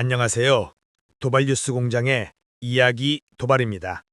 안녕하세요. 도발뉴스 공장의 이야기 도발입니다.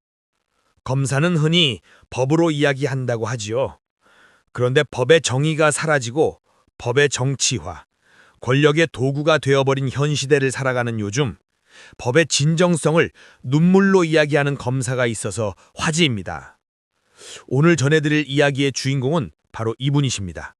검사는 흔히 법으로 이야기한다고 하지요. 그런데 법의 정의가 사라지고 법의 정치화, 권력의 도구가 되어버린 현 시대를 살아가는 요즘 법의 진정성을 눈물로 이야기하는 검사가 있어서 화제입니다. 오늘 전해드릴 이야기의 주인공은 바로 이분이십니다.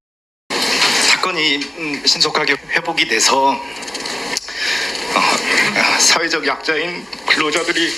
사건이 음, 신속하게 회복이 돼서 어, 사회적 약자인 근로자들이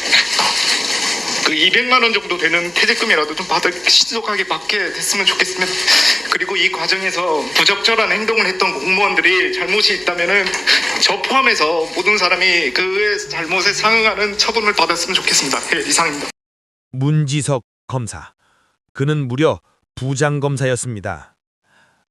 그 200만 원 정도 되는 퇴직금이라도 좀 받아 신속하게 받게 됐으면 좋겠습니다. 그리고 이 과정에서 부적절한 행동을 했던 공무원들이 잘못이 있다면은 저 포함해서 모든 사람이 그의 잘못에 상응하는 처분을 받았으면 좋겠습니다. 예, 이상입니다. 문지석 검사. 그는 무려 부장 검사였습니다.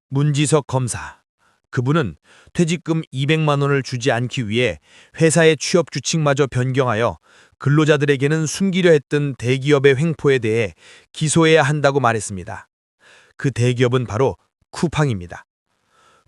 문지석 검사. 그분은 퇴직금 200만 원을 주지 않기 위해 회사의 취업 규칙마저 변경하여 근로자들에게는 숨기려 했던 대기업의 횡포에 대해 기소해야 한다고 말했습니다. 그 대기업은 바로 쿠팡입니다.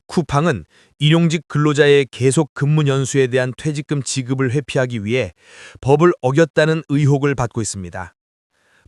쿠팡은 일용직 근로자의 계속 근무 연수에 대한 퇴직금 지급을 회피하기 위해 법을 어겼다는 의혹을 받고 있습니다.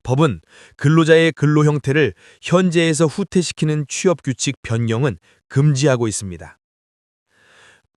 법은 근로자의 근로 형태를 현재에서 후퇴시키는 취업 규칙 변경은 금지하고 있습니다.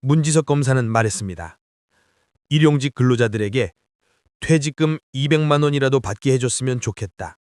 문지석 검사는 말했습니다. 일용직 근로자들에게 퇴직금 200만 원이라도 받게 해줬으면 좋겠다.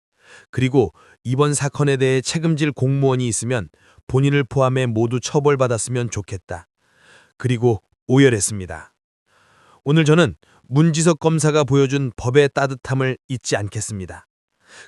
그리고 이번 사건에 대해 책임질 공무원이 있으면 본인을 포함해 모두 처벌받았으면 좋겠다. 그리고 오열했습니다. 오늘 저는 문지석 검사가 보여준 법의 따뜻함을 잊지 않겠습니다.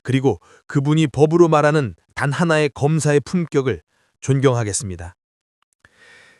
그리고 그분이 법으로 말하는 단 하나의 검사의 품격을 존경하겠습니다.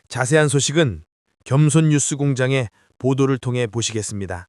자세한 소식은 겸손 뉴스 공장의 보도를 통해 보시겠습니다.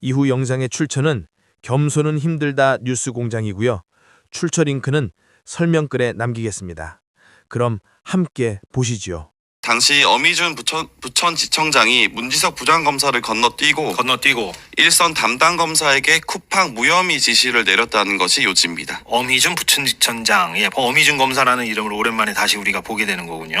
이후 영상의 출처는 겸손은 힘들다 뉴스 공장이고요. 출처 링크는 설명글에 남기겠습니다. 그럼 함께 보시지요. 당시 어미준 부천, 부천지청장이 문지석 부장검사를 건너뛰고 건너뛰고 일선 담당 검사에게 쿠팡 무혐의 지시를 내렸다는 것이 요지입니다. 어미준 부천지청장, 예, 어미준 검사라는 이름을 오랜만에 다시 우리가 보게 되는 거군요.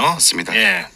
맞습니다. 예,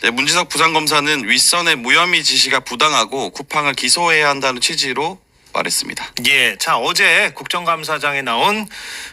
네, 문지석 부장검사는 윗선의 무혐의 지시가 부당하고 쿠팡을 기소해야 한다는 취지로 말했습니다. 예, 자 어제 국정감사장에 나온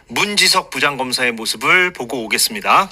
문지석 부장검사의 모습을 보고 오겠습니다.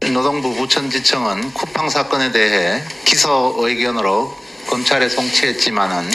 노동부 부천지청은 쿠팡 사건에 대해 기소 의견으로 검찰에 송치했지만은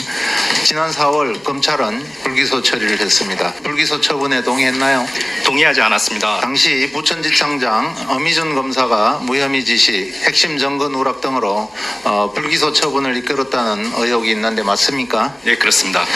지난 4월 검찰은 불기소 처리를 했습니다. 불기소 처분에 동의했나요? 동의하지 않았습니다. 당시 부천지청장 어미준 검사가 무혐의 지시, 핵심 정거 누락 등으로 어, 불기소 처분을 이끌었다는 의혹이 있는데 맞습니까? 네, 그렇습니다.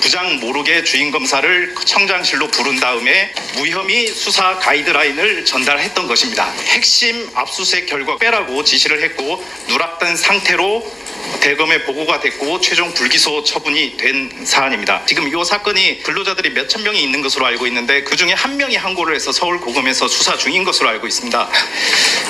부장 모르게 주인 검사를 청장실로 부른 다음에 무혐의 수사 가이드라인을 전달했던 것입니다. 핵심 압수수색 결과 빼라고 지시를 했고 누락된 상태로 대검에 보고가 됐고 최종 불기소 처분이 된 사안입니다. 지금 이 사건이 근로자들이 몇천 명이 있는 것으로 알고 있는데 그 중에 한 명이 항고를 해서 서울 고검에서 수사 중인 것으로 알고 있습니다.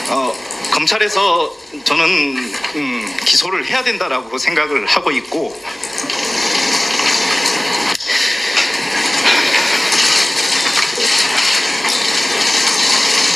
어, 검찰에서 저는 음, 기소를 해야 된다라고 생각을 하고 있고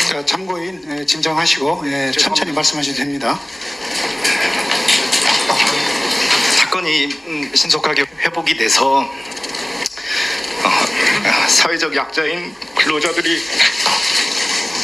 자, 참고인 예, 진정하시고 예, 천천히 말씀하셔도 됩니다. 사건이 음, 신속하게 회복이 돼서 어, 사회적 약자인 근로자들이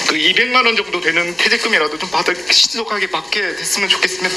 그 200만 원 정도 되는 퇴직금이라도 좀 받아 신속하게 받게 됐으면 좋겠습니다.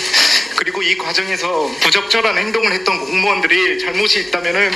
그리고 이 과정에서 부적절한 행동을 했던 공무원들이 잘못이 있다면은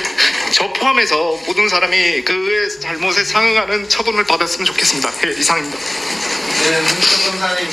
저 포함해서 모든 사람이 그의 잘못에 상응하는 처분을 받았으면 좋겠습니다. 예, 이상입니다. 네, 문지석 검사님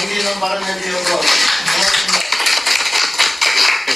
동의는 발언해 주셔서 고맙습니다. 예,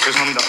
죄송합니다.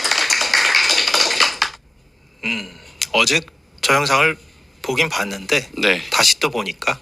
음, 어제 저 영상을 보긴 봤는데 네. 다시 또 보니까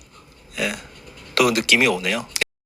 예, 또 느낌이 오네요.